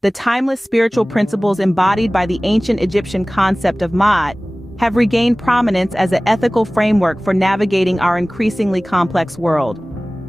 the timeless spiritual principles embodied by the ancient Egyptian concept of Ma'at, have regained prominence as an ethical framework for navigating our increasingly complex world.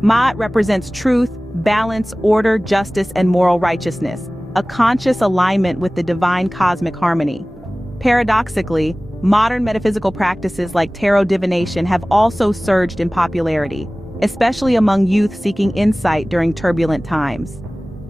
Ma'at represents truth, balance, order, justice, and moral righteousness, a conscious alignment with the divine cosmic harmony. Paradoxically, modern metaphysical practices like tarot divination have also surged in popularity, especially among youth seeking insight during turbulent times.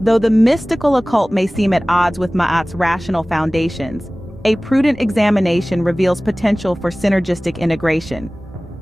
Though the mystical occult may seem at odds with Ma'at's rational foundations, a prudent examination reveals potential for synergistic integration.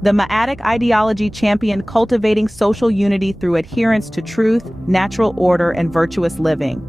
The Ma'atic ideology championed cultivating social unity through adherence to truth, natural order, and virtuous living.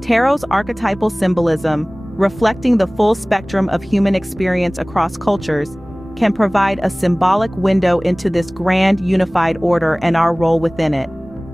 Tarot's archetypal symbolism, reflecting the full spectrum of human experience across cultures, can provide a symbolic window into this grand unified order and our role within it.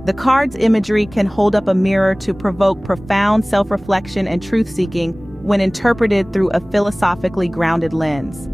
The card's imagery can hold up a mirror to provoke profound self-reflection and truth-seeking when interpreted through a philosophically grounded lens.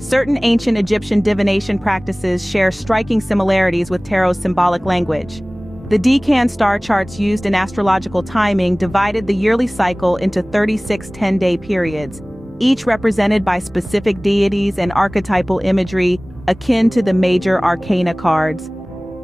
Certain ancient Egyptian divination practices share striking similarities with tarot's symbolic language. The Decan star charts used in astrological timing divided the yearly cycle into 36 10-day periods, each represented by specific deities and archetypal imagery akin to the major arcana cards.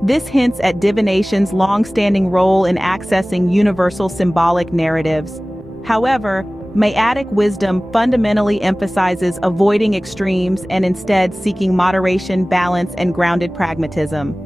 This hints at divination's long-standing role in accessing universal symbolic narratives. However, Ma'atic wisdom fundamentally emphasizes avoiding extremes and instead seeking moderation, balance, and grounded pragmatism.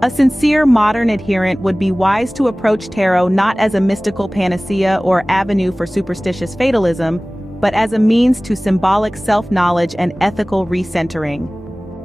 A sincere modern adherent would be wise to approach tarot not as a mystical panacea or avenue for superstitious fatalism, but as a means to symbolic self-knowledge and ethical recentering.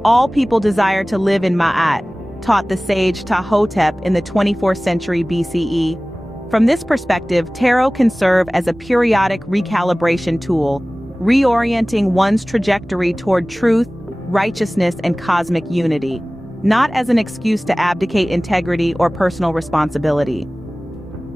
All people desire to live in Ma'at, taught the sage Ptahhotep in the 24th century BCE, from this perspective, tarot can serve as a periodic recalibration tool, reorienting one's trajectory toward truth, righteousness, and cosmic unity, not as an excuse to abdicate integrity or personal responsibility.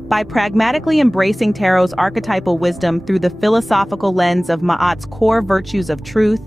By pragmatically embracing tarot's archetypal wisdom through the philosophical lens of Ma'at's core virtues of truth,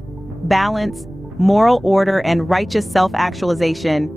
balance, moral order, and righteous self-actualization,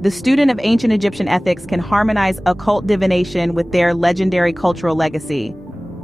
the student of ancient Egyptian ethics can harmonize occult divination with their legendary cultural legacy.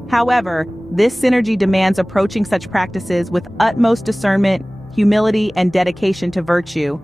However, this synergy demands approaching such practices with utmost discernment, humility, and dedication to virtue,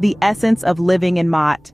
the essence of living in Ma'at.